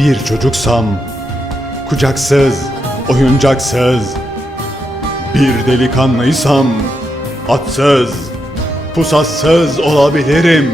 Bir çocuksam kucaksız, oyuncaksız. Bir delikanlıysam atsız, pusatsız olabilirim.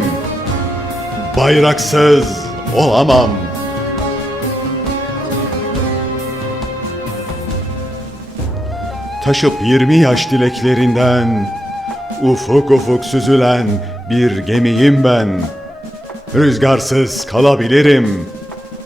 Bayraksız olamam. Taşıp 20 yaş dileklerinden ufuk ufuk süzülen bir gemiyim ben. Rüzgarsız kalabilirim.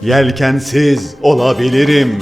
Yelkensiz olabilirim.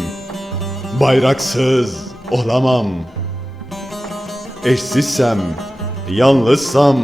Bayraksız olamam. Eşsizsem, yalnızsam,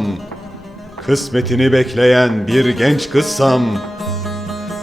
kısmetini bekleyen bir genç kızsam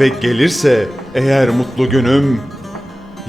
ve gelirse eğer mutlu günüm,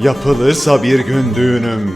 yapılırsa bir gün düğünüm,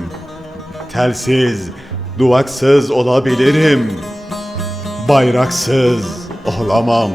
telsiz, duvaksız olabilirim, bayraksız olamam.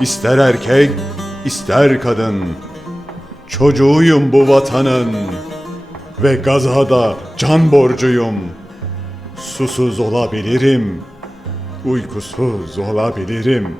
İster erkek, ister kadın, çocuğuyum bu vatanın ve gazada can borcuyum. Susuz olabilirim, uykusuz olabilirim,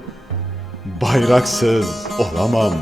bayraksız olamam.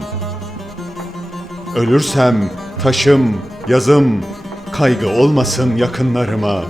Ölürsem taşım, yazım, kaygı olmasın yakınlarıma.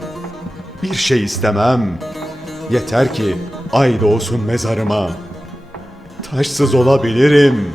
Bir şey istemem, yeter ki ay doğsun mezarıma. Taşsız olabilirim,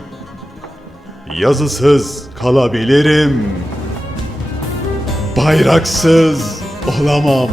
yazısız kalabilirim. Bayraksız olamam.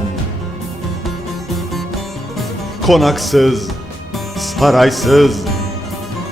Konaksız, saraysız,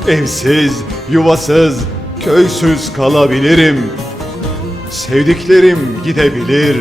evsiz, yuvasız, köysüz kalabilirim. Sevdiklerim gidebilir.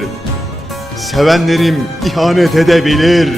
Sevenlerim ihanet edebilir.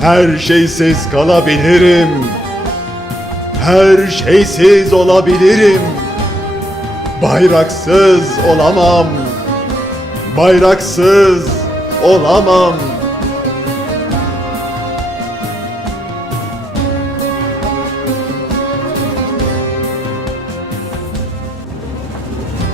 Her şeysiz kalabilirim. Her şeysiz olabilirim. Bayraksız olamam. Bayraksız olamam.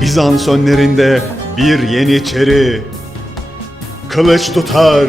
Bizans önlerinde bir yeniçeri Kılıç tutar,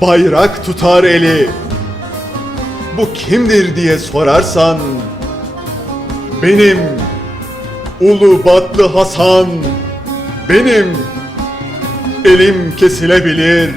bayrak tutar eli Bu kimdir diye sorarsan Benim Ulu Batlı Hasan Benim Elim kesilebilir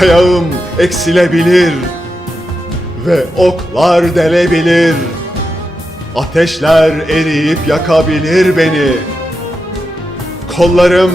Ayağım eksilebilir Ve oklar delebilir Ateşler eriyip yakabilir beni. Kollarım,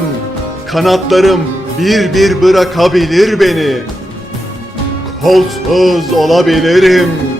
kanatlarım bir bir bırakabilir beni. Kolsuz olabilirim.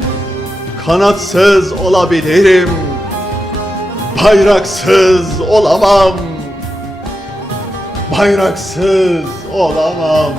Kanatsız olabilirim. Bayraksız olamam. Bayraksız olamam.